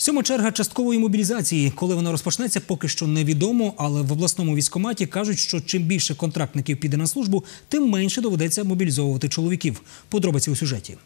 Сьома черга часткової мобілізації. Коли вона розпочнеться, поки що невідомо, але в обласному військкоматі кажуть, що чим більше контрактників піде на службу, тим менше доведеться мобілізовувати чоловіків. Подробиці у сюжеті.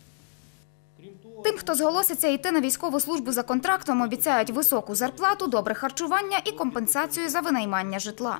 Тим, хто зголоситься йти на військову службу за контрактом, обіцяють високу зарплату, добре харчування і компенсацію за винаймання житла.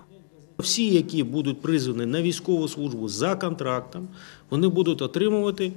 Всі, які будуть призвані на військову службу за контрактом, вони будуть отримувати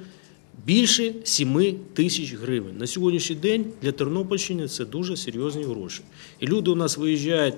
більше 7 тисяч гривень. На сьогоднішній день для Тернопільщини це дуже серйозні гроші. І люди у нас виїжджають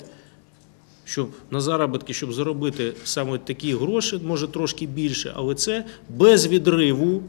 щоб на заробітки, щоб заробити саме такі гроші, може трошки більше, але це без відриву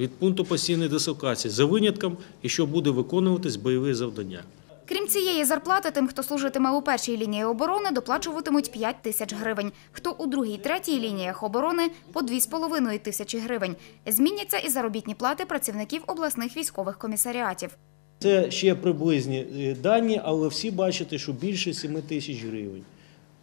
від пункту постійної дислокації, за винятком, якщо буде виконуватись бойові завдання. Крім цієї зарплати, тим, хто служитиме у першій лінії оборони, доплачуватимуть 5 тисяч гривень. Хто у другій, третій лініях оборони – по 2,5 тисячі гривень. Зміняться і заробітні плати працівників обласних військових комісаріатів. Це ще приблизні е, дані, але всі бачите, що більше 7 тисяч гривень.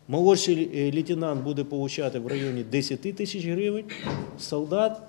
Молодший е, лейтенант буде отримати в районі 10 тисяч гривень, солдат,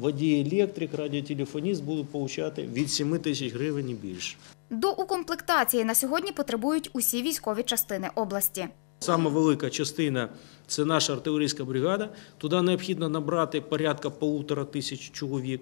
водій електрик, радіотелефоніст будуть отримати від 7 тисяч гривень і більше. До укомплектації на сьогодні потребують усі військові частини області. Саме велика частина це наша артилерійська бригада. Туди необхідно набрати порядка полутора тисяч чоловік.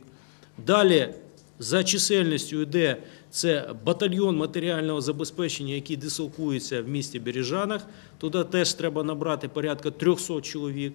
Далі за чисельністю йде це батальйон матеріального забезпечення, який дислокується в місті Бережанах. Туди теж треба набрати порядка 300 чоловік.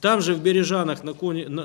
Там же в Бережанах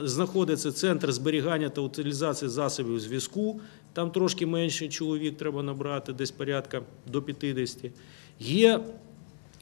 знаходиться центр зберігання та утилізації засобів зв'язку. Там трошки менше чоловік треба набрати, десь порядка до 50. Є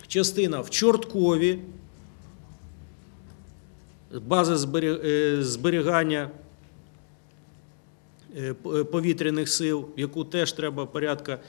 частина в Чорткові, база е, зберігання е, повітряних сил, яку теж треба порядка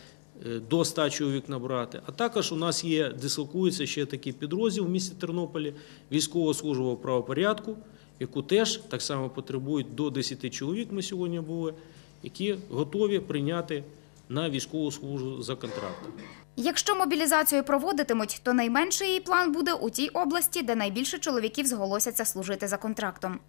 до 100 чоловік набрати. А також у нас є, дислокується ще такий підрозділ в місті Тернополі, військова служба правопорядку, яку теж так само потребують до 10 чоловік. Ми сьогодні були, які готові прийняти на військову службу за контрактом. Якщо мобілізацію проводитимуть, то найменший її план буде у тій області, де найбільше чоловіків зголосяться служити за контрактом.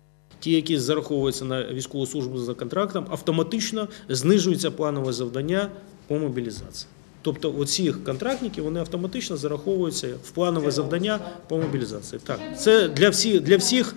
Ті, які зараховуються на військову службу за контрактом, автоматично знижується планове завдання по мобілізації. Тобто оці контрактники вони автоматично зараховуються в планове завдання по мобілізації. Так, це для всіх, для всіх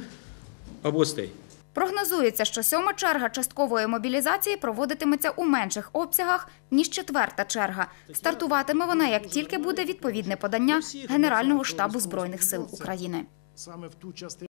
областей. Прогнозується, що сьома черга часткової мобілізації проводитиметься у менших обсягах, ніж четверта черга. Стартуватиме вона, як тільки буде відповідне подання Генерального штабу Збройних сил України. саме в ту частину.